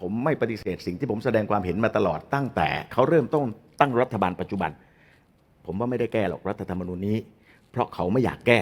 ผมไม่ปฏิเสธสิ่งที่ผมแสดงความเห็นมาตลอดตั้งแต่เขาเริ่มต้นตั้งรัฐบาลปัจจุบัน ผมว่าไม่ได้แก้หรอกรัฐธรรมนูญนี้ เพราะเขาไม่อยากแก้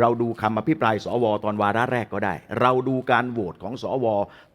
เราดูคำอภิปรายสวตอนวาระแรกก็ได้ เราดูการโหวตของสว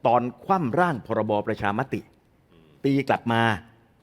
ตอนคว่ำร่างพรบประชามติ ตีกลับมา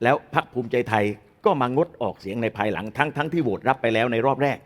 แล้วพักภูมิใจไทยก็มางดออกเสียงในภายหลังทั้งทั้งที่โหวตรับไปแล้วในรอบแรก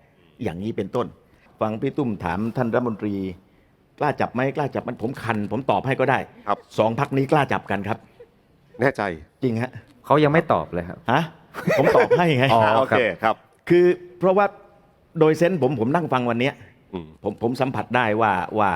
อย่างนี้เป็นต้น ฟังพี่ตุ้มถามท่านรัฐมนตรี กล้าจับไหมกล้าจับมันผมคัน ผมตอบให้ก็ได้ครับ สองพักนี้กล้าจับกันครับ แน่ใจ จริงฮะเขายังไม่ตอบเลยครับ ฮะผมตอบให้ไง อ๋อ โอเคครับ คือเพราะว่าโดยเซนส์ผมผมนั่งฟังวันเนี้ยอืม ผมผมสัมผัสได้ว่าว่า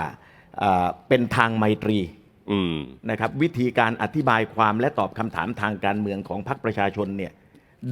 เอ่อเป็นทางไมตรีอืม นะครับ วิธีการอธิบายความและตอบคำถามทางการเมืองของพรรคประชาชนเนี่ย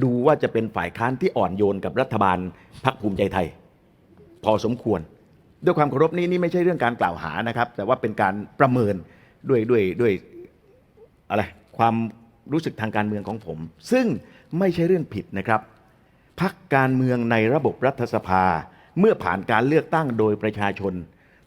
ดูว่าจะเป็นฝ่ายค้านที่อ่อนโยนกับรัฐบาลพรรคภูมิใจไทย พอสมควร ด้วยความเคารพนี่นี่ไม่ใช่เรื่องการกล่าวหานะครับ แต่ว่าเป็นการประเมินด้วยด้วยด้วยอะไรความรู้สึกทางการเมืองของผม ซึ่งไม่ใช่เรื่องผิดนะครับพักการเมืองในระบบรัฐสภา เมื่อผ่านการเลือกตั้งโดยประชาชน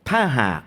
ถ้าหาก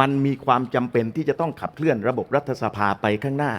มันมีความจำเป็นที่จะต้องขับเคลื่อนระบบรัฐสภาไปข้างหน้า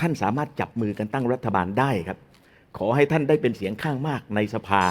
ท่านสามารถจับมือกันตั้งรัฐบาลได้ครับ ขอให้ท่านได้เป็นเสียงข้างมากในสภา